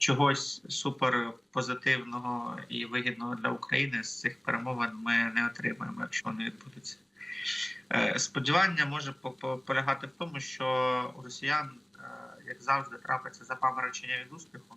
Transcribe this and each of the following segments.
чогось супер позитивного і вигідного для України з цих перемовин ми не отримаємо, якщо вони відбудуться. Е, Сподівання може по- по- полягати в тому, що у росіян, е, як завжди, трапиться запаморочення від успіху,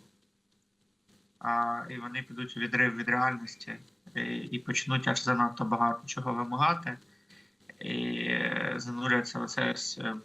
і вони підуть у відрив від реальності і, і почнуть аж занадто багато чого вимагати, і е, зануряться в це е,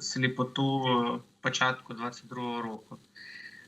сліпоту початку 22-го року.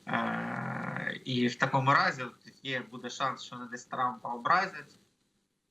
Е, і в такому разі є буде шанс, що вони десь Трампа образять,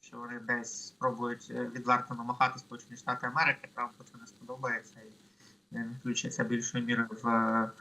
що вони десь спробують е, відверто намахати Сполучені Штати Америки, Трампу це не сподобається і він включиться більшою мірою в, е,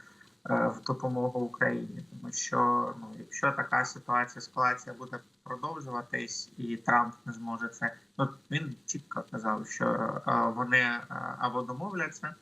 в допомогу Україні. Тому що ну, якщо така ситуація, ескалація буде продовжуватись, і Трамп не зможе це, ну він чітко казав, що е, вони е, або домовляться.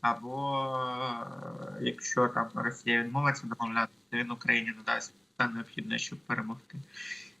Або е, якщо там Росія відмовиться домовляти, то він Україні надасть все необхідне, щоб перемогти.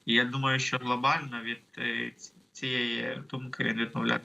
І я думаю, що глобально від е, цієї думки він відмовляти